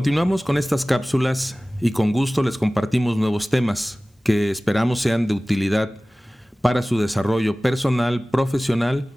Continuamos con estas cápsulas y con gusto les compartimos nuevos temas que esperamos sean de utilidad para su desarrollo personal, profesional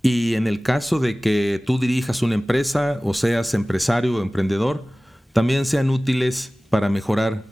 y en el caso de que tú dirijas una empresa o seas empresario o emprendedor, también sean útiles para mejorar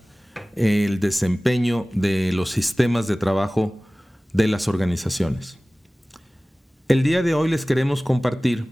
el desempeño de los sistemas de trabajo de las organizaciones. El día de hoy les queremos compartir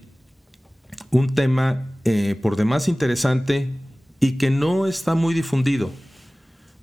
un tema eh, por demás interesante y que no está muy difundido.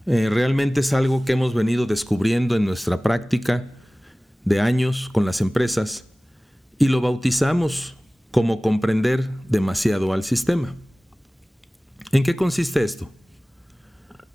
Eh, realmente es algo que hemos venido descubriendo en nuestra práctica de años con las empresas y lo bautizamos como comprender demasiado al sistema. ¿En qué consiste esto?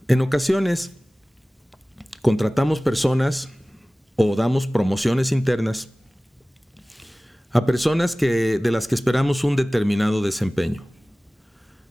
En ocasiones contratamos personas o damos promociones internas a personas que, de las que esperamos un determinado desempeño.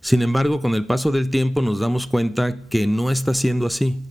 Sin embargo, con el paso del tiempo nos damos cuenta que no está siendo así,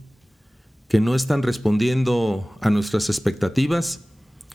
que no están respondiendo a nuestras expectativas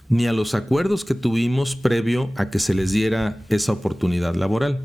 ni a los acuerdos que tuvimos previo a que se les diera esa oportunidad laboral.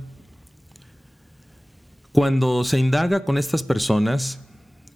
Cuando se indaga con estas personas,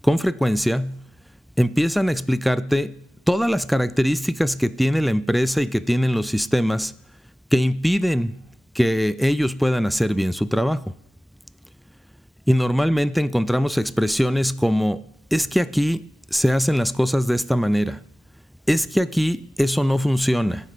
con frecuencia, empiezan a explicarte todas las características que tiene la empresa y que tienen los sistemas que impiden que ellos puedan hacer bien su trabajo. Y normalmente encontramos expresiones como, es que aquí se hacen las cosas de esta manera, es que aquí eso no funciona,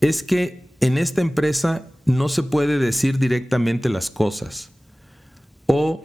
es que en esta empresa no se puede decir directamente las cosas, o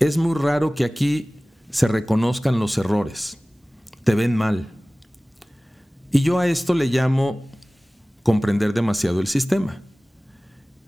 es muy raro que aquí se reconozcan los errores, te ven mal. Y yo a esto le llamo comprender demasiado el sistema.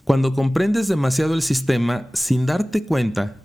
Cuando comprendes demasiado el sistema sin darte cuenta,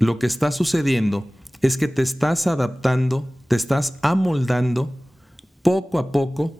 lo que está sucediendo es que te estás adaptando, te estás amoldando poco a poco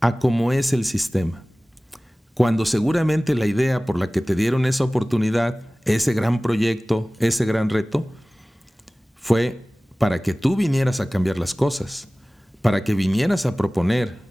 a cómo es el sistema. Cuando seguramente la idea por la que te dieron esa oportunidad, ese gran proyecto, ese gran reto, fue para que tú vinieras a cambiar las cosas, para que vinieras a proponer,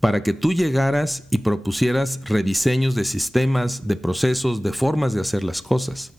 para que tú llegaras y propusieras rediseños de sistemas, de procesos, de formas de hacer las cosas,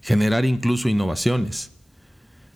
generar incluso innovaciones.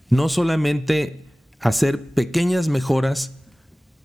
No solamente hacer pequeñas mejoras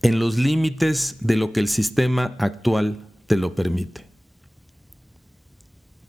en los límites de lo que el sistema actual te lo permite.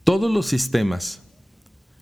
Todos los sistemas,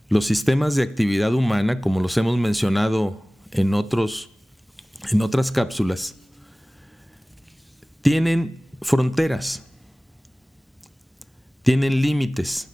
los sistemas de actividad humana, como los hemos mencionado en, otros, en otras cápsulas, tienen fronteras, tienen límites.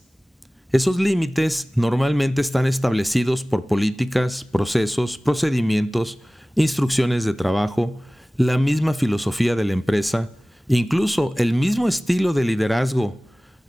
Esos límites normalmente están establecidos por políticas, procesos, procedimientos, instrucciones de trabajo, la misma filosofía de la empresa, incluso el mismo estilo de liderazgo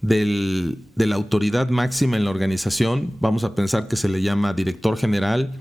de la autoridad máxima en la organización, vamos a pensar que se le llama director general,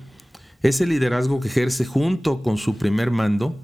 ese liderazgo que ejerce junto con su primer mando,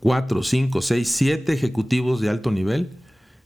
cuatro, cinco, seis, siete ejecutivos de alto nivel,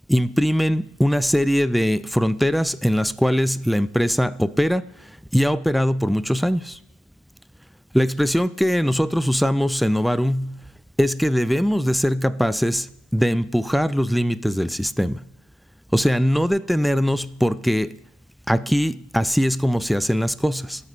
imprimen una serie de fronteras en las cuales la empresa opera y ha operado por muchos años. La expresión que nosotros usamos en Novarum es que debemos de ser capaces de empujar los límites del sistema. O sea, no detenernos porque aquí así es como se hacen las cosas,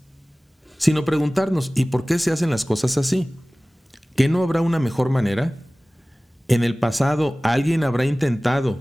sino preguntarnos, ¿y por qué se hacen las cosas así? ¿Que no habrá una mejor manera? En el pasado alguien habrá intentado,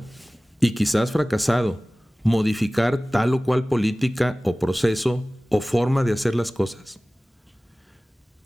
y quizás fracasado, modificar tal o cual política o proceso o forma de hacer las cosas.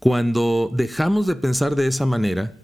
Cuando dejamos de pensar de esa manera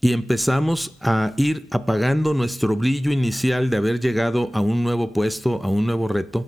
y empezamos a ir apagando nuestro brillo inicial de haber llegado a un nuevo puesto, a un nuevo reto,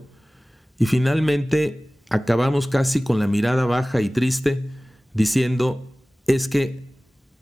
y finalmente acabamos casi con la mirada baja y triste diciendo, es que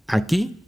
aquí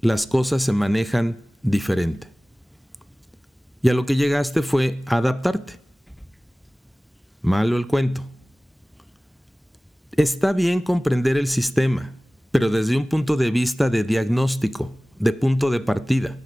las cosas se manejan diferente. Y a lo que llegaste fue adaptarte. Malo el cuento. Está bien comprender el sistema, pero desde un punto de vista de diagnóstico, de punto de partida,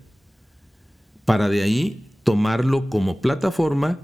para de ahí tomarlo como plataforma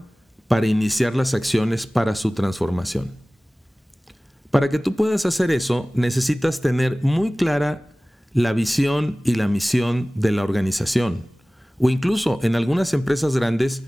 para iniciar las acciones para su transformación. Para que tú puedas hacer eso, necesitas tener muy clara la visión y la misión de la organización. O incluso en algunas empresas grandes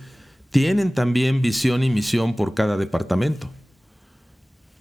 tienen también visión y misión por cada departamento.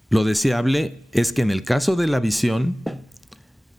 Lo deseable es que en el caso de la visión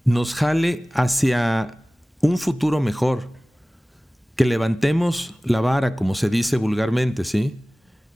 nos jale hacia un futuro mejor, que levantemos la vara, como se dice vulgarmente, ¿sí?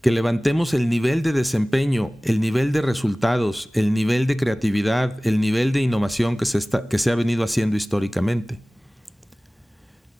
Que levantemos el nivel de desempeño, el nivel de resultados, el nivel de creatividad, el nivel de innovación que se, ha venido haciendo históricamente.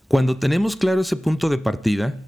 Cuando tenemos claro ese punto de partida,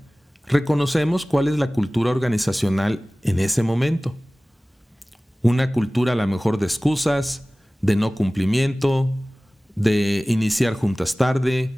reconocemos cuál es la cultura organizacional en ese momento. Una cultura a lo mejor de excusas, de no cumplimiento, de iniciar juntas tarde,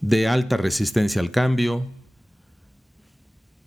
de alta resistencia al cambio.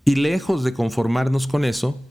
Y lejos de conformarnos con eso,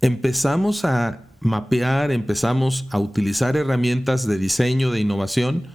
empezamos a mapear, empezamos a utilizar herramientas de diseño, de innovación,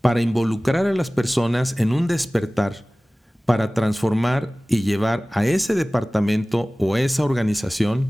para involucrar a las personas en un despertar, para transformar y llevar a ese departamento o esa organización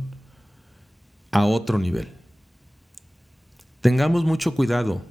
a otro nivel. Tengamos mucho cuidado.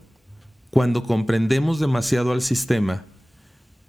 Cuando comprendemos demasiado al sistema,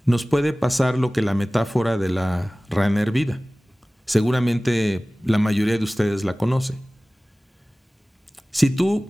nos puede pasar lo que la metáfora de la rana hervida. Seguramente la mayoría de ustedes la conoce. Si tú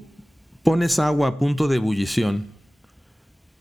pones agua a punto de ebullición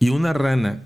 y una rana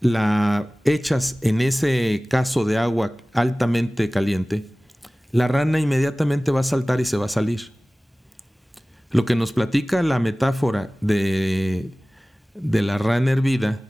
la echas en ese caso de agua altamente caliente, la rana inmediatamente va a saltar y se va a salir. Lo que nos platica la metáfora de, de la rana hervida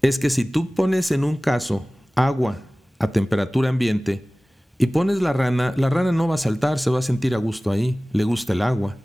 es que si tú pones en un caso agua a temperatura ambiente y pones la rana, la rana no va a saltar, se va a sentir a gusto ahí, le gusta el agua.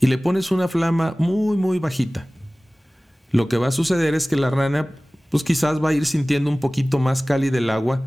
Y le pones una flama muy, muy bajita. Lo que va a suceder es que la rana, pues quizás va a ir sintiendo un poquito más cálida el agua,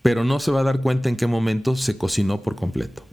pero no se va a dar cuenta en qué momento se cocinó por completo.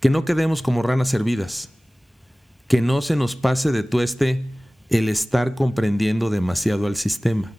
Que no quedemos como ranas hervidas. Que no se nos pase de tueste el estar comprendiendo demasiado al sistema.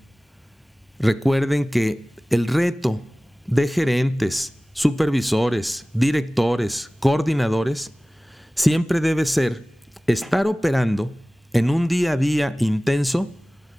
Recuerden que el reto de gerentes, supervisores, directores, coordinadores, siempre debe ser estar operando en un día a día intenso,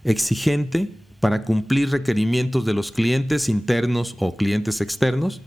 exigente, para cumplir requerimientos de los clientes internos o clientes externos,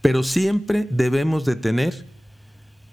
pero siempre debemos de tener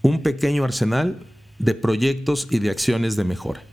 un pequeño arsenal de proyectos y de acciones de mejora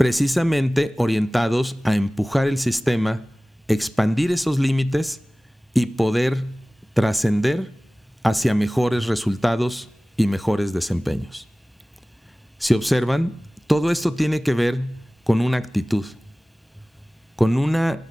precisamente orientados a empujar el sistema, expandir esos límites y poder trascender hacia mejores resultados y mejores desempeños. Si observan, todo esto tiene que ver con una actitud, con una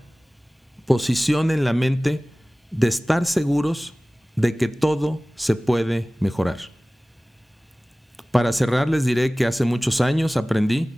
posición en la mente de estar seguros de que todo se puede mejorar. Para cerrar les diré que hace muchos años aprendí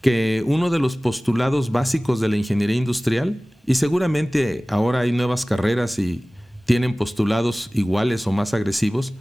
que uno de los postulados básicos de la ingeniería industrial, y seguramente ahora hay nuevas carreras y tienen postulados iguales o más agresivos,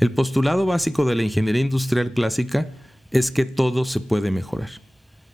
el postulado básico de la ingeniería industrial clásica es que todo se puede mejorar.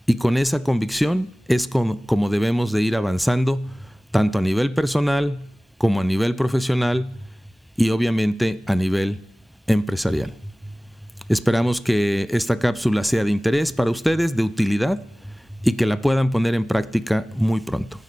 Y con esa convicción es como, debemos de ir avanzando, tanto a nivel personal como a nivel profesional y obviamente a nivel empresarial. Esperamos que esta cápsula sea de interés para ustedes, de utilidad y que la puedan poner en práctica muy pronto.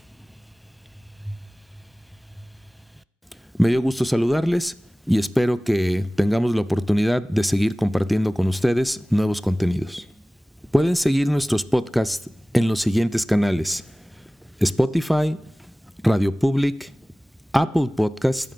Me dio gusto saludarles y espero que tengamos la oportunidad de seguir compartiendo con ustedes nuevos contenidos. Pueden seguir nuestros podcasts en los siguientes canales: Spotify, Radio Public, Apple Podcast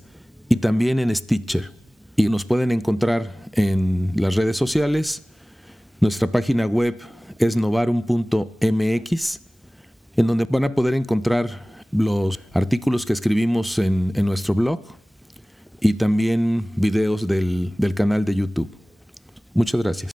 y también en Stitcher. Y nos pueden encontrar en las redes sociales. Nuestra página web es novarum.mx, en donde van a poder encontrar los artículos que escribimos en, nuestro blog y también videos del canal de YouTube. Muchas gracias.